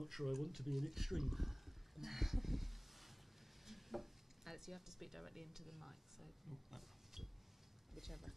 not sure I want to be an extreme. Alex, you have to speak directly into the mic, so whichever.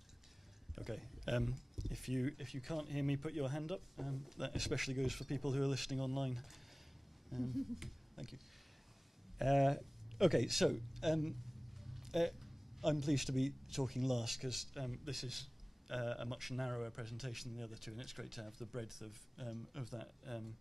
Okay. Um, if you if you can't hear me, put your hand up. Um, that especially goes for people who are listening online. Um, thank you. Uh, okay, so um, uh, I'm pleased to be talking last because um, this is uh, a much narrower presentation than the other two, and it's great to have the breadth of um, of that um,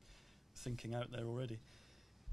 thinking out there already.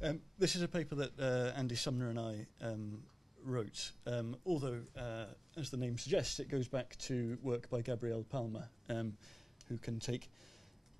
Um, this is a paper that uh, Andy Sumner and I um, wrote, um, although, uh, as the name suggests, it goes back to work by Gabriel Palma, um, who can take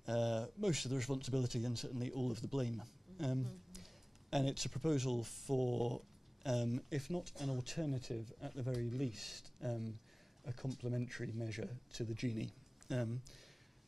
uh, most of the responsibility and certainly all of the blame. Um, and it's a proposal for, um, if not an alternative, at the very least, um, a complementary measure to the Gini, um,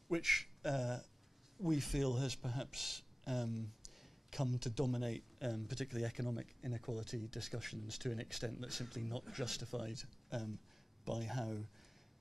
which uh, we feel has perhaps um, come to dominate um, particularly economic inequality discussions to an extent that's simply not justified um, by how,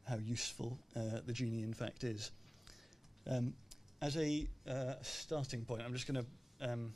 how useful uh, the Gini in fact is. Um, as a uh, starting point, I'm just going to um,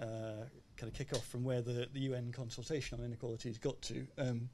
uh, kind of kick off from where the, the UN consultation on inequalities got to, um,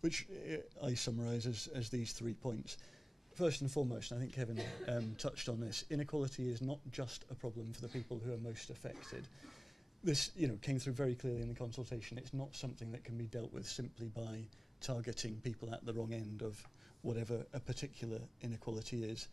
which uh, I summarise as, as these three points. first and foremost, and I think Kevin um, touched on this, inequality is not just a problem for the people who are most affected. This you know, came through very clearly in the consultation. It's not something that can be dealt with simply by targeting people at the wrong end of whatever a particular inequality is.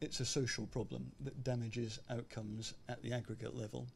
It's a social problem that damages outcomes at the aggregate level.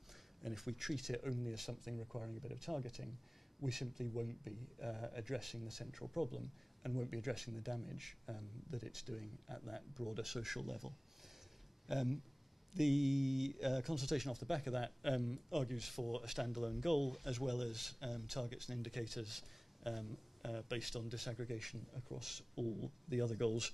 And if we treat it only as something requiring a bit of targeting, we simply won't be uh, addressing the central problem, and won't be addressing the damage um, that it's doing at that broader social level. Um, the uh, consultation off the back of that um, argues for a standalone goal as well as um, targets and indicators um, uh, based on disaggregation across all the other goals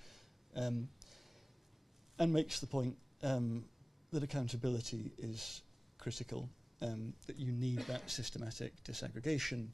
um, and makes the point that accountability is critical, that you need that systematic disaggregation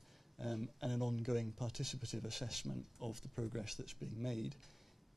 um, and an ongoing participative assessment of the progress that's being made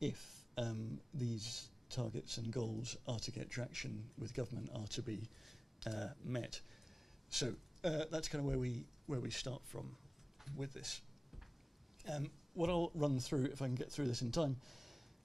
if um, these targets and goals are to get traction with government are to be uh, met. So uh, that's kind of where we where we start from with this. Um, what I'll run through, if I can get through this in time,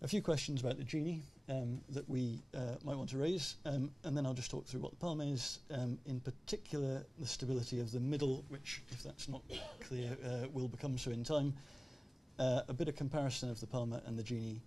a few questions about the Gini um, that we uh, might want to raise, um, and then I'll just talk through what the Palma is, um, in particular the stability of the middle, which, if that's not clear, uh, will become so in time. Uh, a bit of comparison of the Palma and the Gini,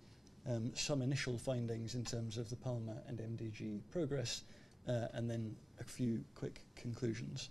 um, some initial findings in terms of the Palma and MDG progress, uh, and then a few quick conclusions.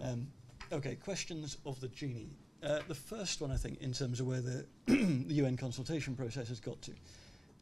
Um, okay, questions of the Gini. Uh, the first one, I think, in terms of where the, the UN consultation process has got to,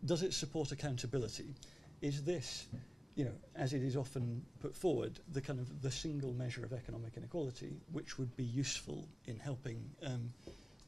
does it support accountability? Is this, you know, as it is often put forward, the kind of the single measure of economic inequality, which would be useful in helping um,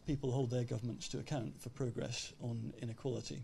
people hold their governments to account for progress on inequality?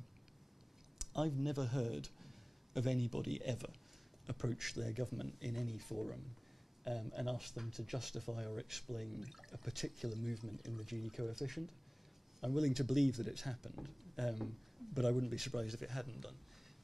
I've never heard of anybody ever approach their government in any forum um, and ask them to justify or explain a particular movement in the Gini coefficient. I'm willing to believe that it's happened, um, but I wouldn't be surprised if it hadn't done.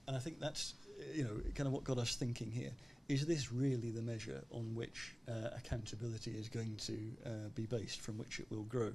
And I think that's, you know, kind of what got us thinking here. Is this really the measure on which uh, accountability is going to uh, be based, from which it will grow?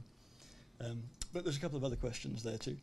Um, but there's a couple of other questions there too.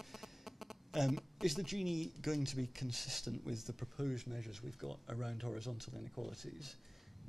Um, is the Gini going to be consistent with the proposed measures we've got around horizontal inequalities?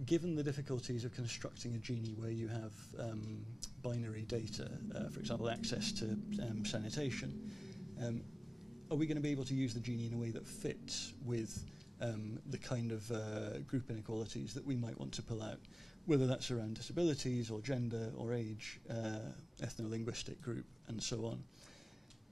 Given the difficulties of constructing a Gini where you have um, binary data, uh, for example, access to um, sanitation, um, are we going to be able to use the Gini in a way that fits with um, the kind of uh, group inequalities that we might want to pull out, whether that's around disabilities or gender or age, uh, ethno-linguistic group, and so on?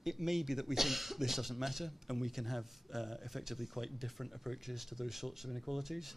It may be that we think this doesn't matter and we can have uh, effectively quite different approaches to those sorts of inequalities.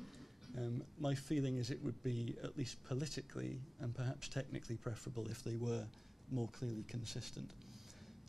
Um, my feeling is it would be, at least politically and perhaps technically, preferable if they were more clearly consistent.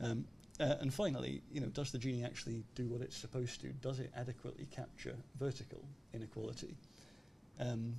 Um, uh, and finally, you know, does the genie actually do what it's supposed to? Does it adequately capture vertical inequality? Um,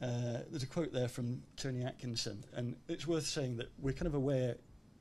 uh, there's a quote there from Tony Atkinson, and it's worth saying that we're kind of aware,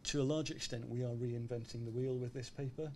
to a large extent, we are reinventing the wheel with this paper.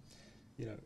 You know,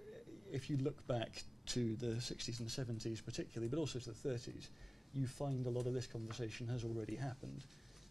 if you look back to the 60s and 70s particularly, but also to the 30s, you find a lot of this conversation has already happened.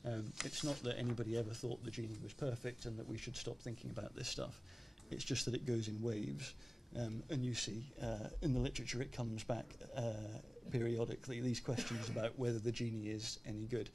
Um, it's not that anybody ever thought the Gini was perfect and that we should stop thinking about this stuff. It's just that it goes in waves. Um, and you see uh, in the literature it comes back uh, periodically, these questions about whether the Gini is any good.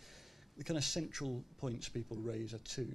The kind of central points people raise are two.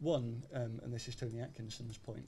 One, um, and this is Tony Atkinson's point,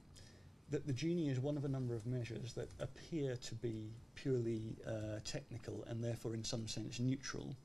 that the Gini is one of a number of measures that appear to be purely uh, technical and therefore in some sense neutral,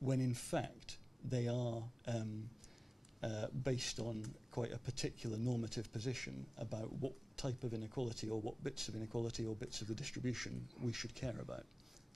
when in fact they are um, uh, based on quite a particular normative position about what type of inequality or what bits of inequality or bits of the distribution we should care about.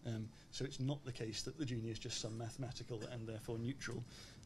Um, so it's not the case that the Gini is just some mathematical and therefore neutral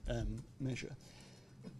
um, measure.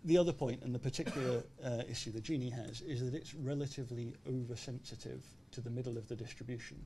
The other point, and the particular uh, issue the Gini has, is that it's relatively oversensitive to the middle of the distribution.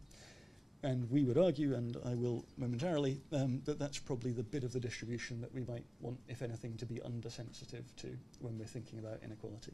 And we would argue, and I will momentarily, um, that that's probably the bit of the distribution that we might want, if anything, to be undersensitive to when we're thinking about inequality.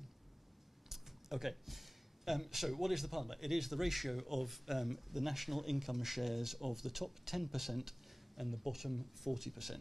Okay, um, so what is the Palma? It is the ratio of um, the national income shares of the top 10% and the bottom 40%.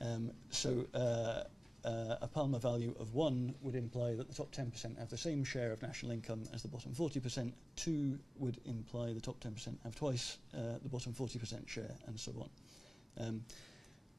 Um, so uh, uh, a Palma value of 1 would imply that the top 10% have the same share of national income as the bottom 40%. 2 would imply the top 10% have twice uh, the bottom 40% share, and so on. Um,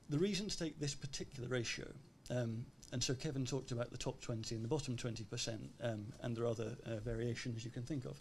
the reason to take this particular ratio, um, and so Kevin talked about the top 20 and the bottom 20%, um, and there are other uh, variations you can think of.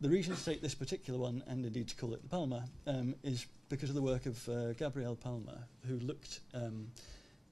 The reason to take this particular one, and indeed to call it the Palma, um, is because of the work of uh, Gabriel Palma, who looked um,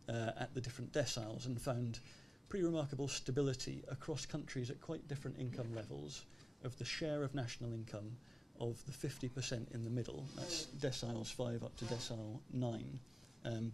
uh, at the different deciles and found pretty remarkable stability across countries at quite different income levels of the share of national income of the 50% in the middle. That's deciles 5 up to decile 9. Um,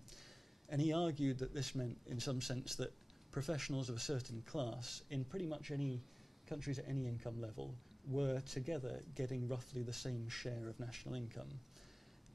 and he argued that this meant, in some sense, that professionals of a certain class in pretty much any countries at any income level were together getting roughly the same share of national income.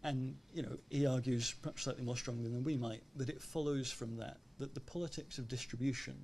And you know, he argues, perhaps slightly more strongly than we might, that it follows from that that the politics of distribution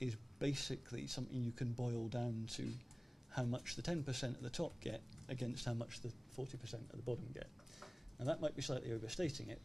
is basically something you can boil down to how much the 10% at the top get against how much the 40% at the bottom get. Now that might be slightly overstating it,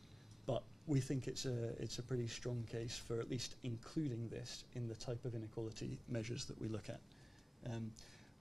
but we think it's a, it's a pretty strong case for at least including this in the type of inequality measures that we look at. Um,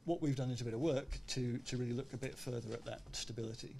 what we've done is a bit of work to, to really look a bit further at that stability.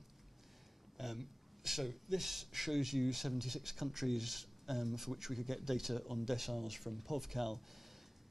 Um, so this shows you 76 countries um, for which we could get data on deciles from POVCAL.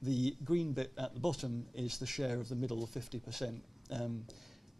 The green bit at the bottom is the share of the middle 50%, um,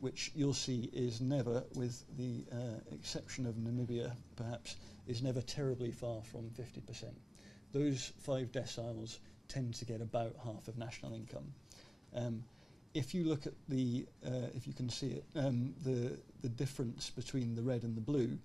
which you'll see is never, with the uh, exception of Namibia perhaps, is never terribly far from 50%. Those five deciles tend to get about half of national income. Um, if you look at the, uh, if you can see it, um, the, the difference between the red and the blue,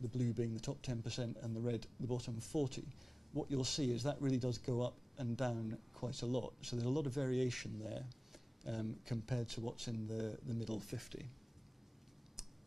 the blue being the top 10% and the red the bottom 40, what you'll see is that really does go up and down quite a lot. So there's a lot of variation there um, compared to what's in the, the middle 50.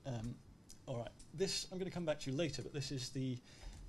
Um, all right, this I'm going to come back to you later, but this is the,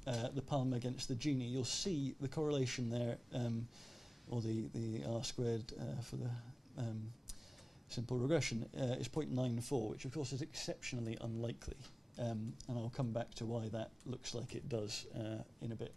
uh, the Palma against the Gini. You'll see the correlation there, um, or the, the R squared uh, for the um, simple regression uh, is 0.94, which of course is exceptionally unlikely. Um, and I'll come back to why that looks like it does uh, in a bit.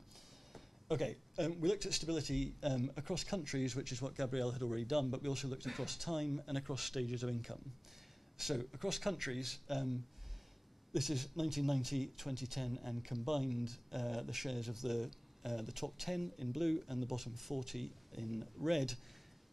Okay, um, we looked at stability um, across countries, which is what Gabriel had already done, but we also looked across time and across stages of income. So across countries, um, this is 1990, 2010, and combined uh, the shares of the, uh, the top 10 in blue and the bottom 40 in red.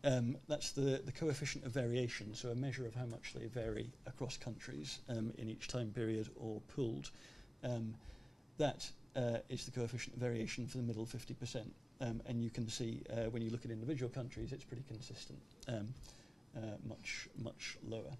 Um, that's the, the coefficient of variation, so a measure of how much they vary across countries um, in each time period or pooled. Um, that uh, is the coefficient of variation for the middle 50%. Um, and you can see uh, when you look at individual countries, it's pretty consistent, um, uh, much, much lower.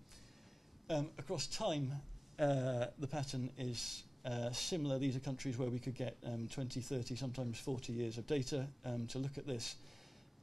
Um, across time, uh, the pattern is uh, similar. These are countries where we could get 20, 30, sometimes 40 years of data to look at this.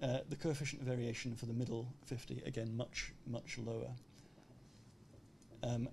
Uh, the coefficient of variation for the middle 50, again, much, much lower. Um,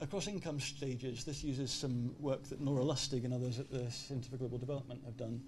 across income stages, this uses some work that Nora Lustig and others at the Centre for Global Development have done,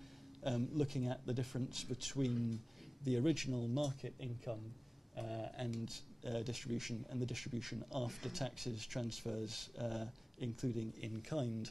um, looking at the difference between the original market income uh, and uh, distribution and the distribution after taxes, transfers, uh, including in kind.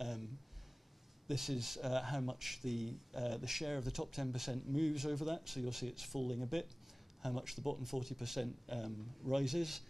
Um, this is uh, how much the, uh, the share of the top 10% moves over that, so you'll see it's falling a bit, how much the bottom 40% um, rises.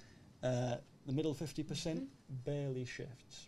Uh, the middle 50% Mhm. barely shifts.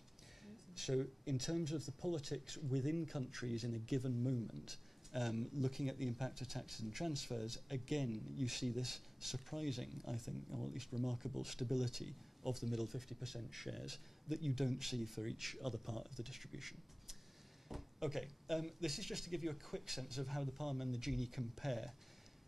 So, in terms of the politics within countries in a given moment, um, looking at the impact of taxes and transfers, again, you see this surprising, I think, or at least remarkable stability of the middle 50% shares that you don't see for each other part of the distribution. Okay, um, this is just to give you a quick sense of how the Palma and the Gini compare.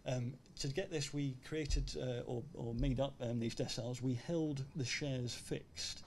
Um, to get this, we created uh, or, or made up um, these deciles. We held the shares fixed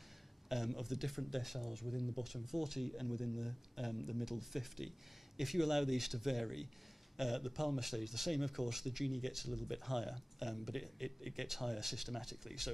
um, of the different deciles within the bottom 40 and within the, um, the middle 50. If you allow these to vary, uh, the Palma stays the same, of course, the Gini gets a little bit higher, um, but it, it, it gets higher systematically. So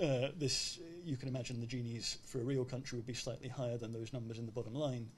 uh, this, you can imagine the Ginis for a real country would be slightly higher than those numbers in the bottom line,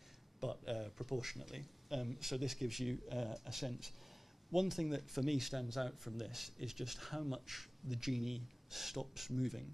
but uh, proportionately. Um, so this gives you uh, a sense. One thing that for me stands out from this is just how much the Gini stops moving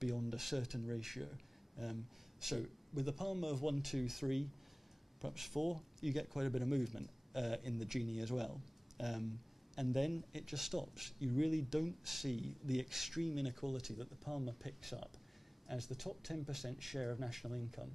beyond a certain ratio. Um, so with a Palma of one, two, three, perhaps four, you get quite a bit of movement uh, in the Gini as well. Um, and then it just stops. You really don't see the extreme inequality that the Palma picks up as the top 10% share of national income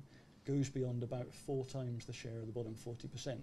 goes beyond about four times the share of the bottom 40%.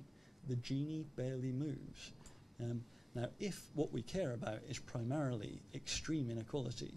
The Gini barely moves. Um, now, if what we care about is primarily extreme inequality,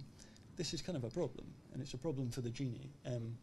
this is kind of a problem, and it's a problem for the Gini um,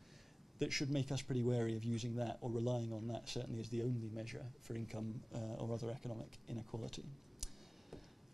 that should make us pretty wary of using that or relying on that certainly as the only measure for income uh, or other economic inequality.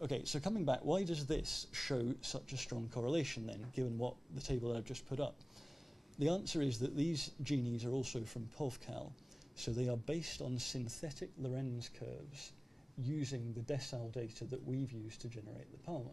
Okay, so coming back, why does this show such a strong correlation then, given what the table that I've just put up? The answer is that these Ginis are also from POVCAL, so they are based on synthetic Lorenz curves using the decile data that we've used to generate the Palma.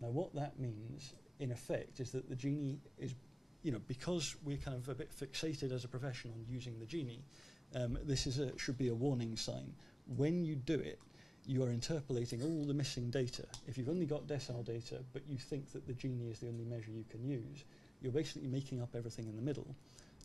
Now, what that means, in effect, is that the Gini is, you know, because we're kind of a bit fixated as a profession on using the Gini, um, this is a, should be a warning sign. When you do it, you are interpolating all the missing data. If you've only got decile data, but you think that the Gini is the only measure you can use, you're basically making up everything in the middle.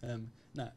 Um, now,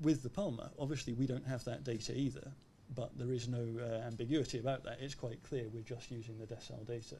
with the Palma, obviously we don't have that data either, but there is no uh, ambiguity about that. It's quite clear we're just using the decile data.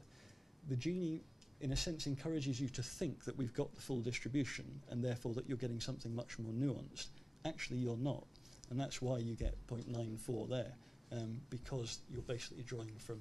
The Gini, in a sense, encourages you to think that we've got the full distribution and therefore that you're getting something much more nuanced. Actually, you're not. And that's why you get 0.94 there, um, because you're basically drawing from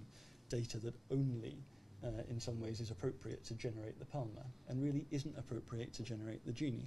data that only, uh, in some ways, is appropriate to generate the Palma and really isn't appropriate to generate the Gini.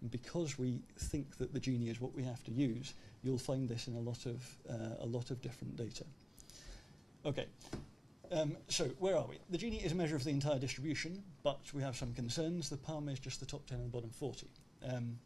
And because we think that the Gini is what we have to use, you'll find this in a lot of, uh, a lot of different data. Okay, um, so where are we? The Gini is a measure of the entire distribution, but we have some concerns. The Palma is just the top 10 and the bottom 40. Um,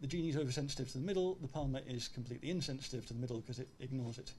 the Gini is oversensitive to the middle. The Palma is completely insensitive to the middle because it ignores it.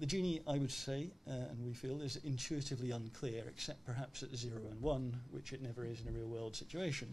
The Gini, I would say, uh, and we feel, is intuitively unclear, except perhaps at 0 and 1, which it never is in a real-world situation.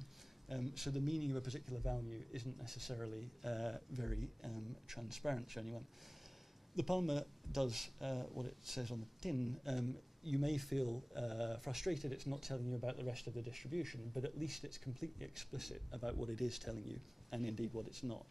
Um, so the meaning of a particular value isn't necessarily uh, very um, transparent to anyone. The Palma does uh, what it says on the tin. Um, you may feel uh, frustrated it's not telling you about the rest of the distribution, but at least it's completely explicit about what it is telling you, and indeed what it's not.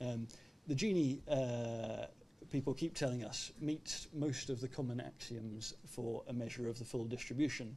Um, the Gini, uh, people keep telling us, meets most of the common axioms for a measure of the full distribution.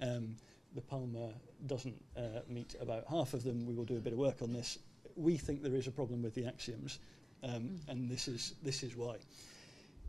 Um, the Palma doesn't uh, meet about half of them. We will do a bit of work on this. We think there is a problem with the axioms, um, Mm. and this is this is why.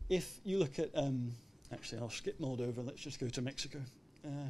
If you look at, um, actually, I'll skip Moldova. Let's just go to Mexico. Uh,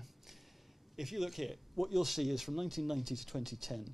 if you look here, what you'll see is from 1990 to 2010,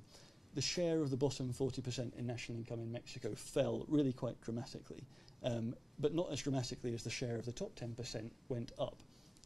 the share of the bottom 40% in national income in Mexico fell really quite dramatically, um, but not as dramatically as the share of the top 10% went up.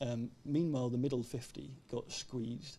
Um, meanwhile, the middle 50 got squeezed.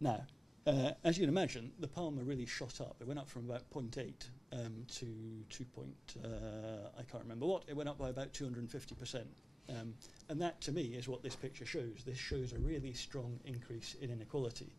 Now, uh, as you can imagine, the Palma really shot up. It went up from about 0.8 um, to 2. Point, uh, I can't remember what. It went up by about 250%. Um, and that, to me, is what this picture shows. This shows a really strong increase in inequality.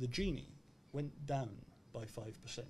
The Gini went down by 5%.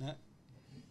Now,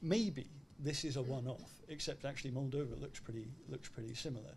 maybe this is a one-off, except actually Moldova looks pretty, looks pretty similar.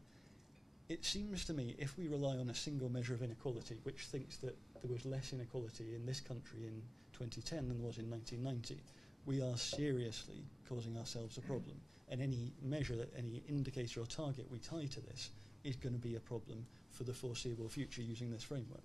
It seems to me if we rely on a single measure of inequality, which thinks that there was less inequality in this country in 2010 than there was in 1990, we are seriously causing ourselves a problem. And any measure, that any indicator or target we tie to this is going to be a problem for the foreseeable future using this framework.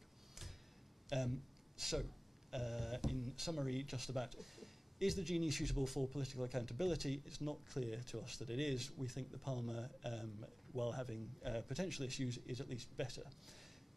Um, so, uh, in summary, just about is the Gini suitable for political accountability? It's not clear to us that it is. We think the Palma, um, while having uh, potential issues, is at least better.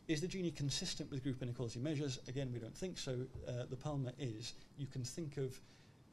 Is the Gini consistent with group inequality measures? Again, we don't think so. Uh, the Palma is. You can think of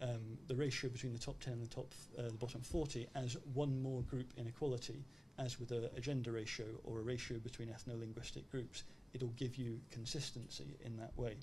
um, the ratio between the top 10 and the top uh, the bottom 40 as one more group inequality, as with a, a gender ratio or a ratio between ethno-linguistic groups. It'll give you consistency in that way.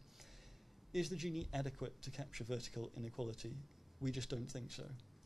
Is the Gini adequate to capture vertical inequality? We just don't think so.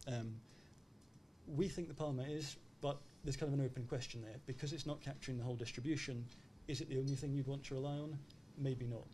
Um, we think the Palma is, but there's kind of an open question there. Because it's not capturing the whole distribution, is it the only thing you'd want to rely on? Maybe not.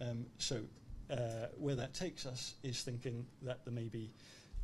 Um, so uh, where that takes us is thinking that there may be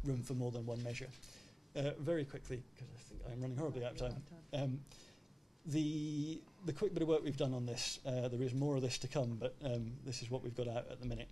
room for more than one measure. Uh, very quickly, because I think I'm running horribly out of time. Um, the, the quick bit of work we've done on this, uh, there is more of this to come, but um, this is what we've got out at the minute.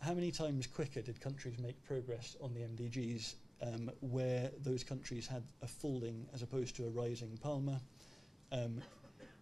How many times quicker did countries make progress on the MDGs um, where those countries had a falling as opposed to a rising Palma? Um,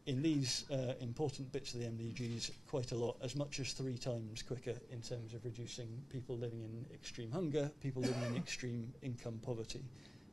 in these uh, important bits of the MDGs, quite a lot, as much as three times quicker in terms of reducing people living in extreme hunger, people living in extreme income poverty.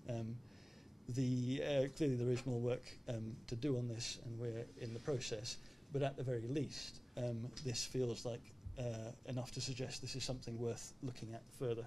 Um, the, uh, clearly, there is more work um, to do on this, and we're in the process. But at the very least, um, this feels like uh, enough to suggest this is something worth looking at further.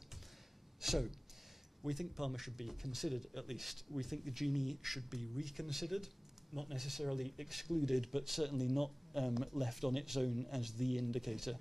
So, we think Palma should be considered at least. We think the Gini should be reconsidered, not necessarily excluded, but certainly not um, left on its own as the indicator,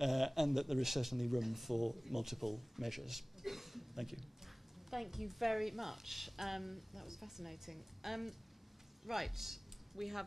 uh, and that there is certainly room for multiple measures. Thank you. Thank you very much. Um, that was fascinating. Um, right, we have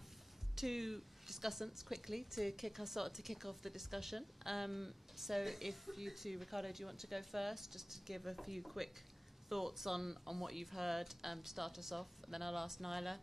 two discussants quickly to kick us off, to kick off the discussion. Um, so, if you two, Ricardo, do you want to go first, just to give a few quick thoughts on on what you've heard um, to start us off, and then I'll ask Naila.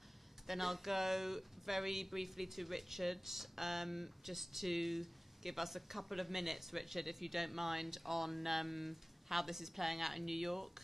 Then I'll go very briefly to Richard, um, just to give us a couple of minutes, Richard, if you don't mind, on um, how this is playing out in New York.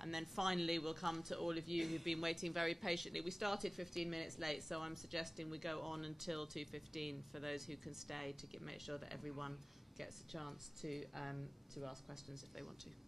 And then finally, we'll come to all of you who've been waiting very patiently. We started 15 minutes late, so I'm suggesting we go on until 2:15 for those who can stay to get, make sure that everyone gets a chance to um, to ask questions if they want to.